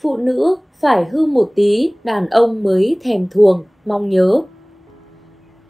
Phụ nữ phải hư một tí, đàn ông mới thèm thuồng, mong nhớ.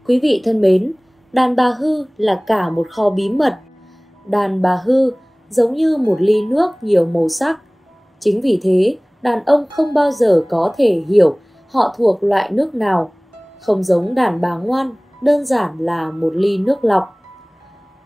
Quý vị thân mến, đàn bà hư là cả một kho bí mật. Đàn bà hư giống như một ly nước nhiều màu sắc. Chính vì thế, đàn ông không bao giờ có thể hiểu họ thuộc loại nước nào. Không giống đàn bà ngoan, đơn giản là một ly nước lọc.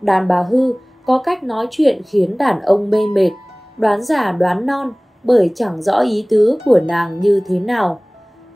Đàn bà hư có cách nói chuyện khiến đàn ông mê mệt, đoán giả đoán non bởi chẳng rõ ý tứ của nàng như thế nào.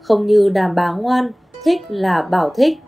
Không như đàn bà ngoan, thích là bảo thích,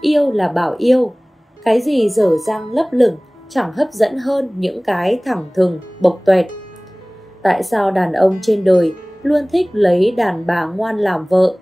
yêu là bảo yêu. Cái gì dở dang lấp lửng chẳng hấp dẫn hơn những cái thẳng thừng, bộc tuệt. Tại sao đàn ông trên đời luôn thích lấy đàn bà ngoan làm vợ,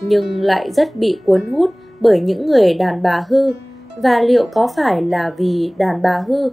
nhưng lại rất bị cuốn hút bởi những người đàn bà hư và liệu có phải là vì đàn bà hư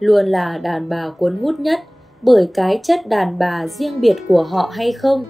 luôn là đàn bà cuốn hút nhất bởi cái chất đàn bà riêng biệt của họ hay không?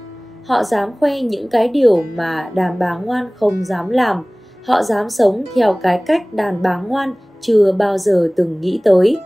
Họ dám khoe những cái điều mà đàn bà ngoan không dám làm. Họ dám sống theo cái cách đàn bà ngoan chưa bao giờ từng nghĩ tới.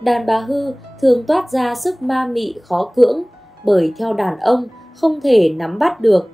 Đàn bà hư thường toát ra sức ma mị khó cưỡng, bởi theo đàn ông không thể nắm bắt được.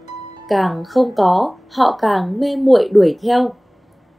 Càng không có, họ càng mê muội đuổi theo.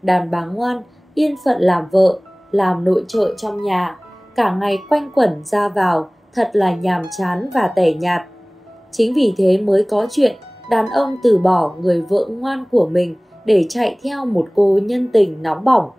Đàn bà ngoan yên phận làm vợ, làm nội trợ trong nhà, cả ngày quanh quẩn ra vào thật là nhàm chán và tẻ nhạt. Chính vì thế mới có chuyện, đàn ông từ bỏ người vợ ngoan của mình để chạy theo một cô nhân tình nóng bỏng.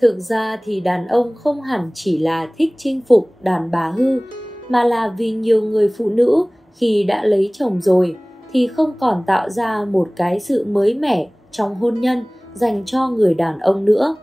Thực ra thì đàn ông không hẳn chỉ là thích chinh phục đàn bà hư, mà là vì nhiều người phụ nữ khi đã lấy chồng rồi thì không còn tạo ra một cái sự mới mẻ trong hôn nhân dành cho người đàn ông nữa.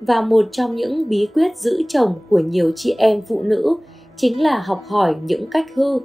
Và một trong những bí quyết giữ chồng của nhiều chị em phụ nữ chính là học hỏi những cách hư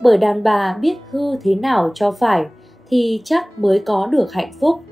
bởi đàn bà biết hư thế nào cho phải, thì chắc mới có được hạnh phúc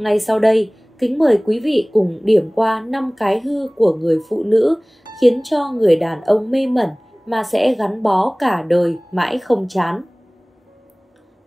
ngay sau đây, kính mời quý vị cùng điểm qua năm cái hư của người phụ nữ, khiến cho người đàn ông mê mẩn mà sẽ gắn bó cả đời mãi không chán.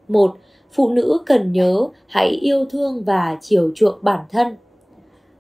một, Phụ nữ cần nhớ hãy yêu thương và chiều chuộng bản thân.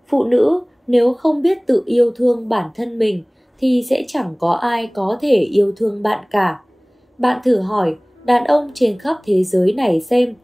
Phụ nữ nếu không biết tự yêu thương bản thân mình thì sẽ chẳng có ai có thể yêu thương bạn cả. Bạn thử hỏi đàn ông trên khắp thế giới này xem,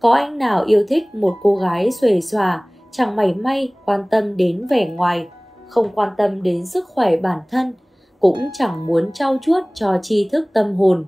có anh nào yêu thích một cô gái xuề xòa, chẳng mảy may quan tâm đến vẻ ngoài, không quan tâm đến sức khỏe bản thân, cũng chẳng muốn trau chuốt cho tri thức tâm hồn.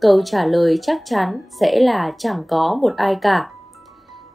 Câu trả lời chắc chắn sẽ là chẳng có một ai cả.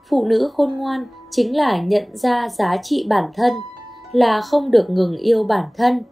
Phụ nữ khôn ngoan chính là nhận ra giá trị bản thân, là không được ngừng yêu bản thân,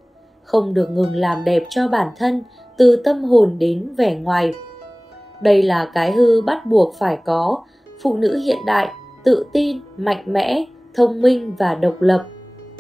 không được ngừng làm đẹp cho bản thân từ tâm hồn đến vẻ ngoài. Đây là cái hư bắt buộc phải có, phụ nữ hiện đại tự tin, mạnh mẽ, thông minh và độc lập.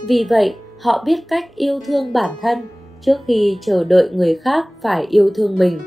Vì vậy, họ biết cách yêu thương bản thân trước khi chờ đợi người khác phải yêu thương mình.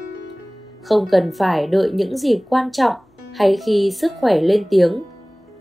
Không cần phải đợi những dịp quan trọng hay khi sức khỏe lên tiếng.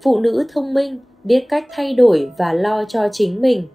Phụ nữ thông minh biết cách thay đổi và lo cho chính mình.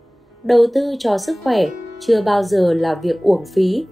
Đầu tư cho sức khỏe chưa bao giờ là việc uổng phí.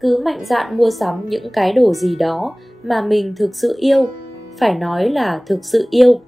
Cứ mạnh dạn mua sắm những cái đồ gì đó mà mình thực sự yêu, phải nói là thực sự yêu.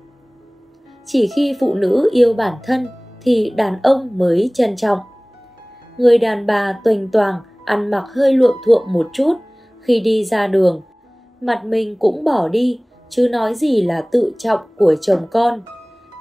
Chỉ khi phụ nữ yêu bản thân thì đàn ông mới trân trọng. Người đàn bà tuềnh toàng, ăn mặc hơi luộm thuộm một chút khi đi ra đường. Mặt mình cũng bỏ đi, chứ nói gì là tự trọng của chồng con.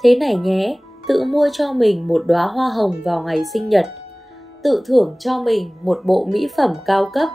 Thế này nhé, tự mua cho mình một đóa hoa hồng vào ngày sinh nhật, tự thưởng cho mình một bộ mỹ phẩm cao cấp,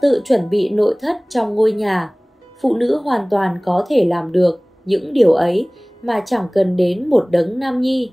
tự chuẩn bị nội thất trong ngôi nhà. Phụ nữ hoàn toàn có thể làm được những điều ấy mà chẳng cần đến một đấng nam nhi.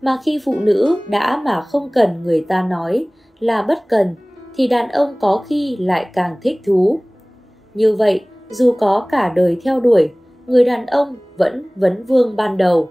Mà khi phụ nữ đã mà không cần người ta nói là bất cần thì đàn ông có khi lại càng thích thú. Như vậy, dù có cả đời theo đuổi, người đàn ông vẫn vấn vương ban đầu.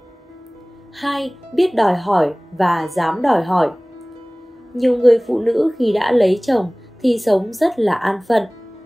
2. Biết đòi hỏi và dám đòi hỏi. Nhiều người phụ nữ khi đã lấy chồng thì sống rất là an phận,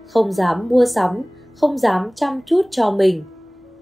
không dám mua sắm, không dám chăm chút cho mình.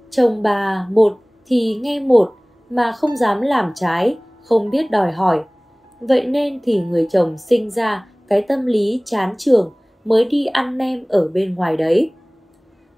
Chồng bà một thì nghe một mà không dám làm trái, không biết đòi hỏi. Vậy nên thì người chồng sinh ra cái tâm lý chán trường mới đi ăn nem ở bên ngoài đấy.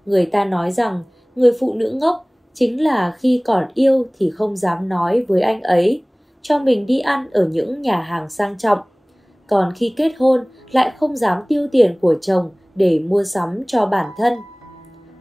Người ta nói rằng người phụ nữ ngốc chính là khi còn yêu thì không dám nói với anh ấy cho mình đi ăn ở những nhà hàng sang trọng còn khi kết hôn lại không dám tiêu tiền của chồng để mua sắm cho bản thân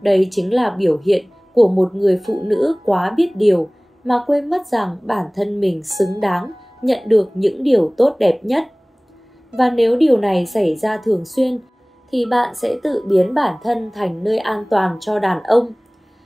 Đây chính là biểu hiện của một người phụ nữ quá biết điều mà quên mất rằng bản thân mình xứng đáng nhận được những điều tốt đẹp nhất. Và nếu điều này xảy ra thường xuyên thì bạn sẽ tự biến bản thân thành nơi an toàn cho đàn ông.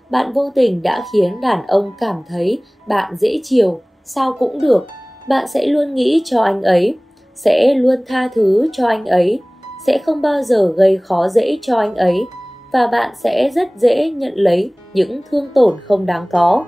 Bạn vô tình đã khiến đàn ông cảm thấy bạn dễ chiều, sao cũng được. Bạn sẽ luôn nghĩ cho anh ấy, sẽ luôn tha thứ cho anh ấy, sẽ không bao giờ gây khó dễ cho anh ấy và bạn sẽ rất dễ nhận lấy những thương tổn không đáng có.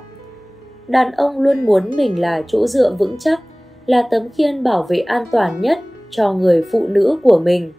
Đàn ông luôn muốn mình là chỗ dựa vững chắc, là tấm khiên bảo vệ an toàn nhất cho người phụ nữ của mình.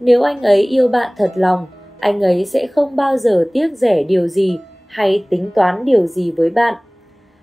Nếu anh ấy yêu bạn thật lòng, anh ấy sẽ không bao giờ tiếc rẻ điều gì hay tính toán điều gì với bạn.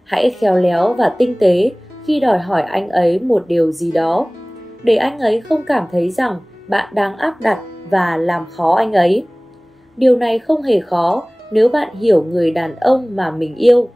Hãy khéo léo và tinh tế khi đòi hỏi anh ấy một điều gì đó, để anh ấy không cảm thấy rằng bạn đang áp đặt và làm khó anh ấy. Điều này không hề khó nếu bạn hiểu người đàn ông mà mình yêu.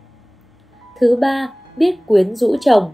Thứ ba, biết quyến rũ chồng.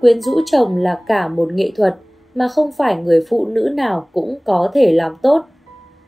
Quyến rũ chồng là cả một nghệ thuật mà không phải người phụ nữ nào cũng có thể làm tốt.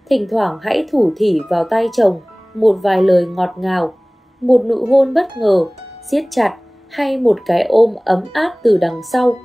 Thỉnh thoảng hãy thủ thỉ vào tay chồng một vài lời ngọt ngào, một nụ hôn bất ngờ, siết chặt hay một cái ôm ấm áp từ đằng sau.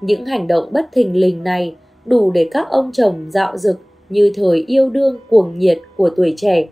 Những hành động bất thình lình này đủ để các ông chồng dạo dực như thời yêu đương cuồng nhiệt của tuổi trẻ.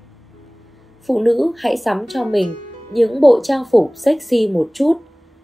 Phụ nữ hãy sắm cho mình những bộ trang phục sexy một chút,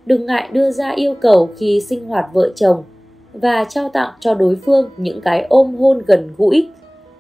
đừng ngại đưa ra yêu cầu khi sinh hoạt vợ chồng và trao tặng cho đối phương những cái ôm hôn gần gũi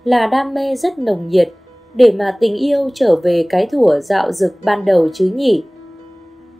là đam mê rất nồng nhiệt để mà tình yêu trở về cái thủa dạo dực ban đầu chứ nhỉ.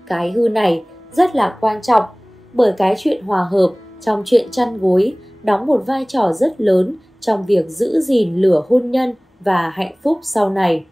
Cái hư này rất là quan trọng bởi cái chuyện hòa hợp trong chuyện chăn gối đóng một vai trò rất lớn trong việc giữ gìn lửa hôn nhân và hạnh phúc sau này.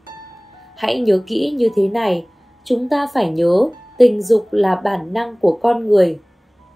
Hãy nhớ kỹ như thế này, chúng ta phải nhớ tình dục là bản năng của con người.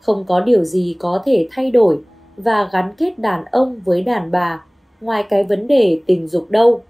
Không có điều gì có thể thay đổi và gắn kết đàn ông với đàn bà ngoài cái vấn đề tình dục đâu.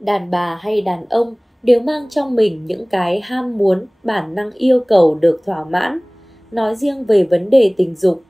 Đàn bà hay đàn ông đều mang trong mình những cái ham muốn, bản năng yêu cầu được thỏa mãn, nói riêng về vấn đề tình dục.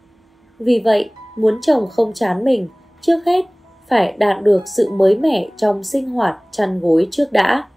Vì vậy, muốn chồng không chán mình, trước hết phải đạt được sự mới mẻ trong sinh hoạt chăn gối trước đã.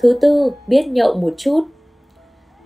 Thứ tư, biết nhậu một chút.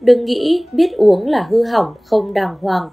Đừng nghĩ biết uống là hư hỏng không đàng hoàng.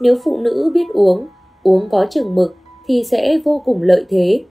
Nếu phụ nữ biết uống, uống có chừng mực thì sẽ vô cùng lợi thế.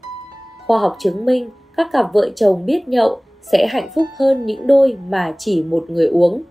Khoa học chứng minh các cặp vợ chồng biết nhậu sẽ hạnh phúc hơn những đôi mà chỉ một người uống.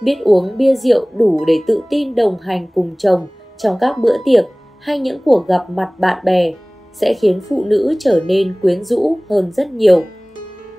Biết uống bia rượu đủ để tự tin đồng hành cùng chồng trong các bữa tiệc hay những cuộc gặp mặt bạn bè sẽ khiến phụ nữ trở nên quyến rũ hơn rất nhiều.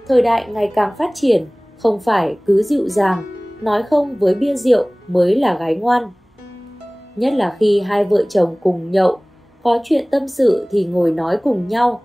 Thời đại ngày càng phát triển, không phải cứ dịu dàng, nói không với bia rượu mới là gái ngoan. Nhất là khi hai vợ chồng cùng nhậu, có chuyện tâm sự thì ngồi nói cùng nhau.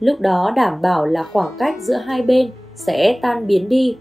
Lúc đó đảm bảo là khoảng cách giữa hai bên sẽ tan biến đi.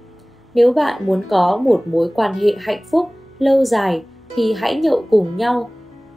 Nếu bạn muốn có một mối quan hệ hạnh phúc, lâu dài thì hãy nhậu cùng nhau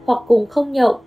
hoặc cùng không nhậu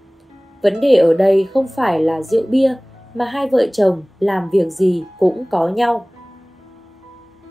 Vấn đề ở đây không phải là rượu bia mà hai vợ chồng làm việc gì cũng có nhau.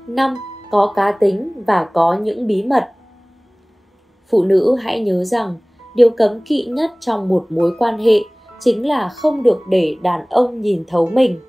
5. Có cá tính và có những bí mật. Phụ nữ hãy nhớ rằng điều cấm kỵ nhất trong một mối quan hệ chính là không được để đàn ông nhìn thấu mình.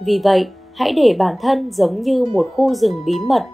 Vì vậy, hãy để bản thân giống như một khu rừng bí mật,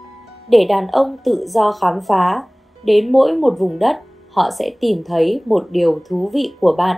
để đàn ông tự do khám phá. Đến mỗi một vùng đất, họ sẽ tìm thấy một điều thú vị của bạn.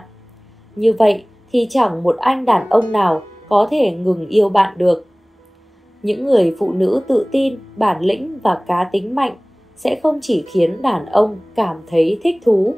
Như vậy thì chẳng một anh đàn ông nào có thể ngừng yêu bạn được. Những người phụ nữ tự tin, bản lĩnh và cá tính mạnh sẽ không chỉ khiến đàn ông cảm thấy thích thú,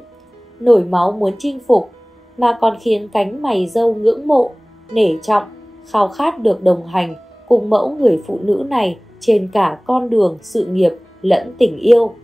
nổi máu muốn chinh phục, mà còn khiến cánh mày dâu ngưỡng mộ, nể trọng, khao khát được đồng hành cùng mẫu người phụ nữ này trên cả con đường sự nghiệp lẫn tình yêu.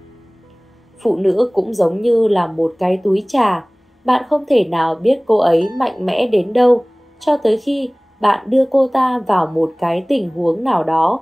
Phụ nữ cũng giống như là một cái túi trà bạn không thể nào biết cô ấy mạnh mẽ đến đâu cho tới khi bạn đưa cô ta vào một cái tình huống nào đó.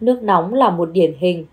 Nước nóng là một điển hình.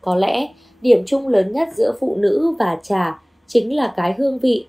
Có lẽ điểm chung lớn nhất giữa phụ nữ và trà chính là cái hương vị.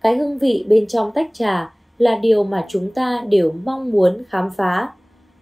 Cái hương vị bên trong tách trà là điều mà chúng ta đều mong muốn khám phá.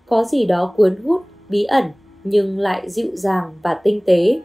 Có gì đó cuốn hút, bí ẩn nhưng lại dịu dàng và tinh tế.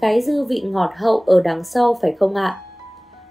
Cái dư vị ngọt hậu ở đằng sau phải không ạ?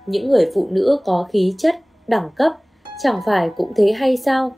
những người phụ nữ có khí chất, đẳng cấp, chẳng phải cũng thế hay sao?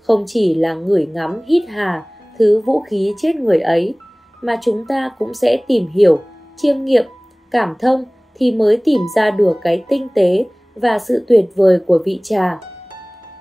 không chỉ là người ngắm hít hà thứ vũ khí chết người ấy, mà chúng ta cũng sẽ tìm hiểu, chiêm nghiệm, cảm thông thì mới tìm ra được cái tinh tế và sự tuyệt vời của vị trà.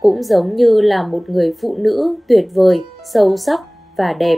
Cũng giống như là một người phụ nữ tuyệt vời, sâu sắc và đẹp.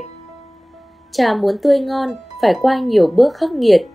Trà muốn tươi ngon phải qua nhiều bước khắc nghiệt.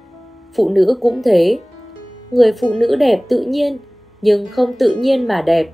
Phụ nữ cũng thế. Người phụ nữ đẹp tự nhiên, nhưng không tự nhiên mà đẹp.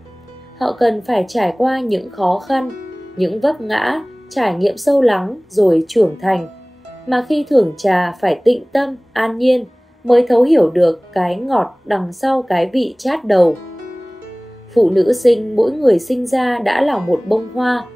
Họ cần phải trải qua những khó khăn, những vấp ngã, trải nghiệm sâu lắng rồi trưởng thành. Mà khi thưởng trà phải tịnh tâm, an nhiên mới thấu hiểu được cái ngọt đằng sau cái vị chát đầu. Phụ nữ sinh mỗi người sinh ra đã là một bông hoa,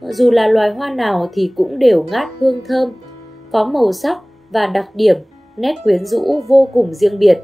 dù là loài hoa nào thì cũng đều ngát hương thơm, có màu sắc và đặc điểm, nét quyến rũ vô cùng riêng biệt.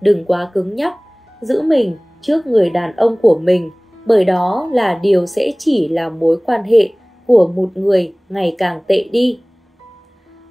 Đừng quá cứng nhắc, giữ mình trước người đàn ông của mình, bởi đó là điều sẽ chỉ là mối quan hệ của một người ngày càng tệ đi.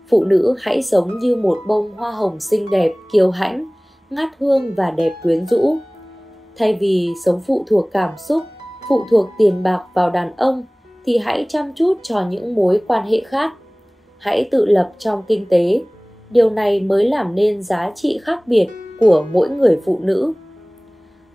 Phụ nữ hãy sống như một bông hoa hồng xinh đẹp, kiêu hãnh, ngát hương và đẹp quyến rũ. Thay vì sống phụ thuộc cảm xúc, phụ thuộc tiền bạc vào đàn ông, thì hãy chăm chút cho những mối quan hệ khác. Hãy tự lập trong kinh tế. Điều này mới làm nên giá trị khác biệt của mỗi người phụ nữ.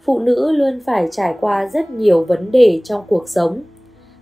Phụ nữ luôn phải trải qua rất nhiều vấn đề trong cuộc sống.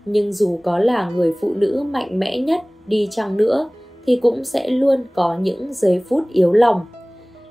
Nhưng dù có là người phụ nữ mạnh mẽ nhất đi chăng nữa thì cũng sẽ luôn có những giây phút yếu lòng.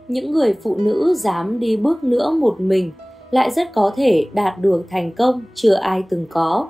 Những người phụ nữ dám đi bước nữa một mình lại rất có thể đạt được thành công chưa ai từng có.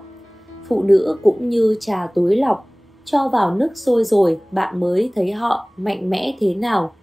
Phụ nữ cũng như trà túi lọc, cho vào nước sôi rồi bạn mới thấy họ mạnh mẽ thế nào.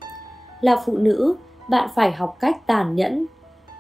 Là phụ nữ, bạn phải học cách tàn nhẫn.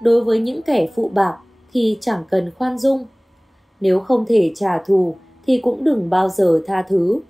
Đối với những kẻ phụ bạc thì chẳng cần khoan dung. Nếu không thể trả thù thì cũng đừng bao giờ tha thứ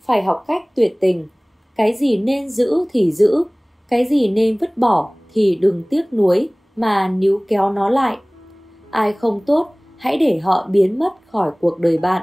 phải học cách tuyệt tình. Cái gì nên giữ thì giữ, cái gì nên vứt bỏ thì đừng tiếc nuối mà níu kéo nó lại. Ai không tốt, hãy để họ biến mất khỏi cuộc đời bạn.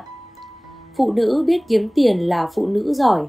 Phụ nữ biết kiếm tiền là phụ nữ giỏi.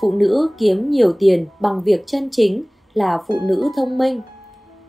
Phụ nữ kiếm nhiều tiền bằng việc chân chính là phụ nữ thông minh.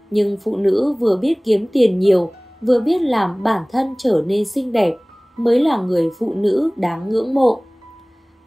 Nhưng phụ nữ vừa biết kiếm tiền nhiều, vừa biết làm bản thân trở nên xinh đẹp mới là người phụ nữ đáng ngưỡng mộ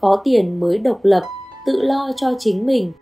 có tiền mới độc lập tự lo cho chính mình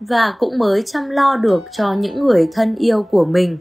và cũng mới chăm lo được cho những người thân yêu của mình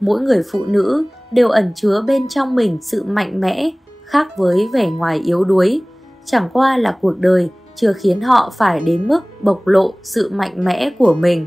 mỗi người phụ nữ đều ẩn chứa bên trong mình sự mạnh mẽ khác với vẻ ngoài yếu đuối. Chẳng qua là cuộc đời chưa khiến họ phải đến mức bộc lộ sự mạnh mẽ của mình.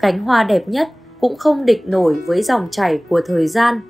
Cánh hoa đẹp nhất cũng không địch nổi với dòng chảy của thời gian.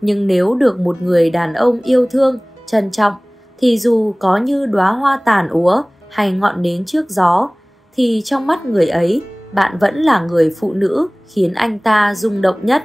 Nhưng nếu được một người đàn ông yêu thương trân trọng thì dù có như đóa hoa tàn úa hay ngọn nến trước gió, thì trong mắt người ấy, bạn vẫn là người phụ nữ khiến anh ta rung động nhất.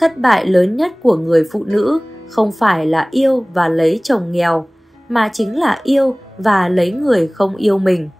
Thất bại lớn nhất của người phụ nữ không phải là yêu và lấy chồng nghèo, mà chính là yêu và lấy người không yêu mình.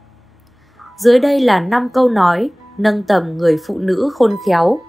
Dưới đây là 5 câu nói nâng tầm người phụ nữ khôn khéo.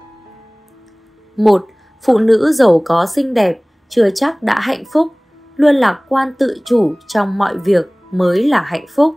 1. Phụ nữ giàu có xinh đẹp chưa chắc đã hạnh phúc luôn lạc quan tự chủ trong mọi việc mới là hạnh phúc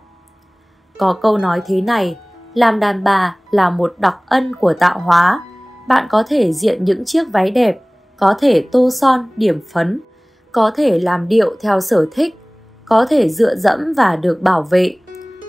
có câu nói thế này làm đàn bà là một đặc ân của tạo hóa bạn có thể diện những chiếc váy đẹp có thể tô son điểm phấn có thể làm điệu theo sở thích có thể dựa dẫm và được bảo vệ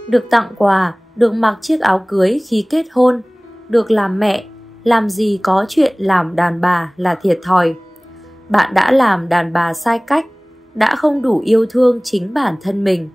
được tặng quà được mặc chiếc áo cưới khi kết hôn được làm mẹ làm gì có chuyện làm đàn bà là thiệt thòi bạn đã làm đàn bà sai cách đã không đủ yêu thương chính bản thân mình.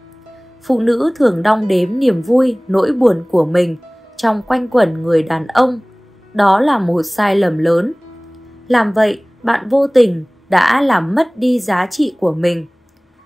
Phụ nữ thường đong đếm niềm vui, nỗi buồn của mình trong quanh quẩn người đàn ông. Đó là một sai lầm lớn. Làm vậy, bạn vô tình đã làm mất đi giá trị của mình.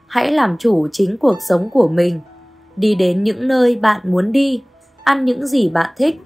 Hãy làm chủ chính cuộc sống của mình. Đi đến những nơi bạn muốn đi, ăn những gì bạn thích,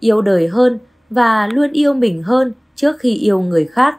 yêu đời hơn và luôn yêu mình hơn trước khi yêu người khác.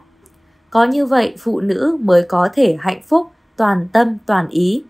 Có như vậy phụ nữ mới có thể hạnh phúc toàn tâm toàn ý.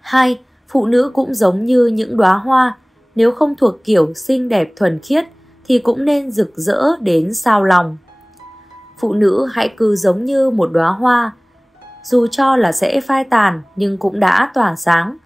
hai Phụ nữ cũng giống như những đóa hoa, nếu không thuộc kiểu xinh đẹp thuần khiết thì cũng nên rực rỡ đến sao lòng. Phụ nữ hãy cứ giống như một đóa hoa, dù cho là sẽ phai tàn nhưng cũng đã tỏa sáng.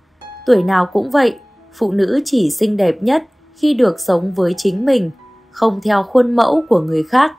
Tuổi nào cũng vậy, phụ nữ chỉ xinh đẹp nhất khi được sống với chính mình, không theo khuôn mẫu của người khác.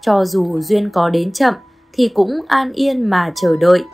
Cho dù duyên có đến chậm thì cũng an yên mà chờ đợi.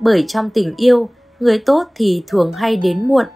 Bởi trong tình yêu, người tốt thì thường hay đến muộn.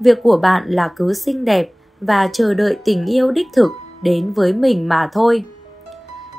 Việc của bạn là cứ xinh đẹp và chờ đợi tình yêu đích thực đến với mình mà thôi.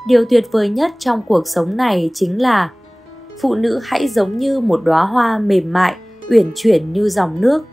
Điều tuyệt vời nhất trong cuộc sống này chính là phụ nữ hãy giống như một đóa hoa mềm mại, uyển chuyển như dòng nước.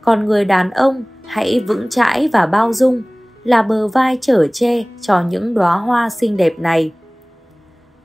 Còn người đàn ông hãy vững chãi và bao dung, là bờ vai chở che cho những đóa hoa xinh đẹp này.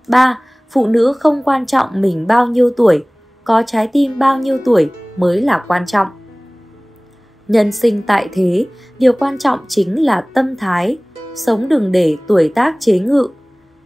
3. Phụ nữ không quan trọng mình bao nhiêu tuổi, có trái tim bao nhiêu tuổi mới là quan trọng. Nhân sinh tại thế, điều quan trọng chính là tâm thái, sống đừng để tuổi tác chế ngự.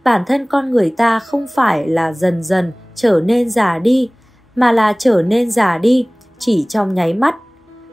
Bản thân con người ta không phải là dần dần trở nên già đi, mà là trở nên già đi chỉ trong nháy mắt.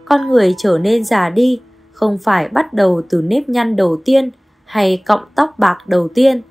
Con người trở nên già đi không phải bắt đầu từ nếp nhăn đầu tiên hay cọng tóc bạc đầu tiên,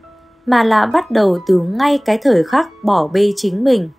mà là bắt đầu từ ngay cái thời khắc bỏ bê chính mình.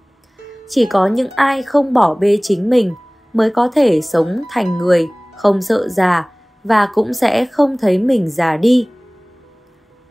Chỉ có những ai không bỏ bê chính mình mới có thể sống thành người, không sợ già và cũng sẽ không thấy mình già đi.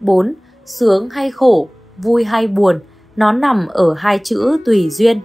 4. Sướng hay khổ, vui hay buồn, nó nằm ở hai chữ tùy duyên.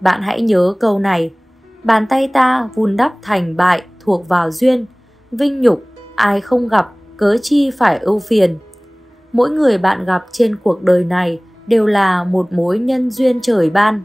Bạn hãy nhớ câu này, bàn tay ta vun đắp thành bại thuộc vào duyên, vinh nhục, ai không gặp, cớ chi phải ưu phiền. Mỗi người bạn gặp trên cuộc đời này đều là một mối nhân duyên trời ban.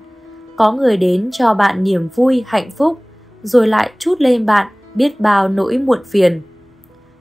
Có người đến cho bạn niềm vui, hạnh phúc, rồi lại chút lên bạn biết bao nỗi muộn phiền.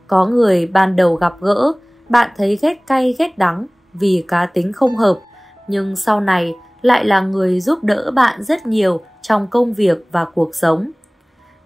Có người ban đầu gặp gỡ, bạn thấy ghét cay ghét đắng vì cá tính không hợp, nhưng sau này lại là người giúp đỡ bạn rất nhiều trong công việc và cuộc sống.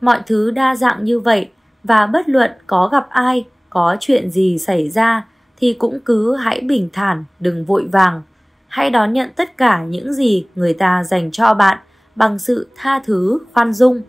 Mọi thứ đa dạng như vậy và bất luận có gặp ai, có chuyện gì xảy ra thì cũng cứ hãy bình thản, đừng vội vàng. Hãy đón nhận tất cả những gì người ta dành cho bạn bằng sự tha thứ, khoan dung.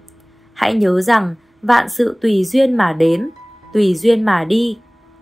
Hãy nhớ rằng vạn sự tùy duyên mà đến, tùy duyên mà đi.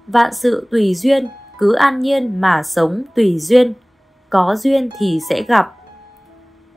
Vạn sự tùy duyên, cứ an nhiên mà sống tùy duyên. Có duyên thì sẽ gặp.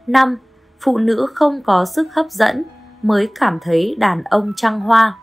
5. Phụ nữ không có sức hấp dẫn mới cảm thấy đàn ông trăng hoa.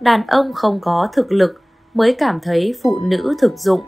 Đàn ông không có thực lực mới cảm thấy phụ nữ thực dụng.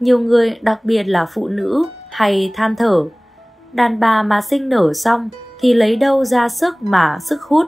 Nhiều người, đặc biệt là phụ nữ, hay than thở. Đàn bà mà sinh nở xong thì lấy đâu ra sức mà sức hút.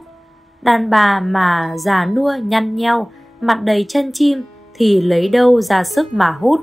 Đàn bà mà già nua nhăn nheo, mặt đầy chân chim thì lấy đâu ra sức mà hút.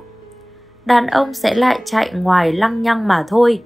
Đàn ông sẽ lại chạy ngoài lăng nhăng mà thôi.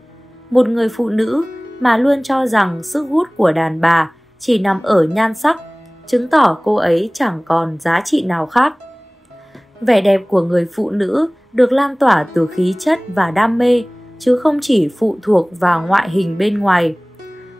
Một người phụ nữ mà luôn cho rằng sức hút của đàn bà chỉ nằm ở nhan sắc, chứng tỏ cô ấy chẳng còn giá trị nào khác. Vẻ đẹp của người phụ nữ được lan tỏa từ khí chất và đam mê, chứ không chỉ phụ thuộc vào ngoại hình bên ngoài.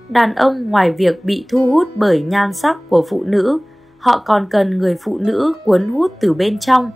Đàn ông ngoài việc bị thu hút bởi nhan sắc của phụ nữ, họ còn cần người phụ nữ cuốn hút từ bên trong,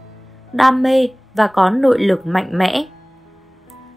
đam mê và có nội lực mạnh mẽ.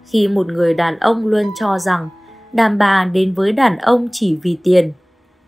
Khi một người đàn ông luôn cho rằng đàn bà đến với đàn ông chỉ vì tiền,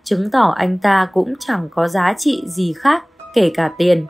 chứng tỏ anh ta cũng chẳng có giá trị gì khác kể cả tiền.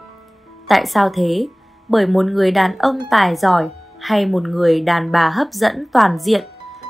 Tại sao thế? Bởi một người đàn ông tài giỏi hay một người đàn bà hấp dẫn toàn diện,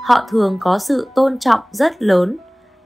họ thường có sự tôn trọng rất lớn.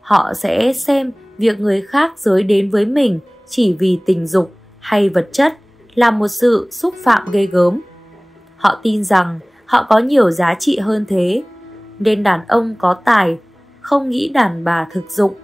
Họ sẽ xem việc người khác giới đến với mình chỉ vì tình dục hay vật chất là một sự xúc phạm ghê gớm. Họ tin rằng họ có nhiều giá trị hơn thế, nên đàn ông có tài không nghĩ đàn bà thực dụng,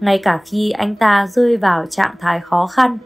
ngay cả khi anh ta rơi vào trạng thái khó khăn.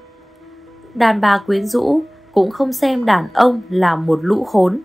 Đàn bà quyến rũ cũng không xem đàn ông là một lũ khốn,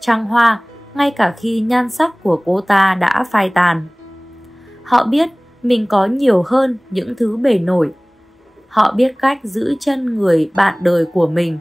trăng hoa ngay cả khi nhan sắc của cô ta đã phai tàn. Họ biết mình có nhiều hơn những thứ bề nổi. Họ biết cách giữ chân người bạn đời của mình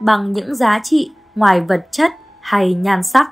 bằng những giá trị ngoài vật chất hay nhan sắc.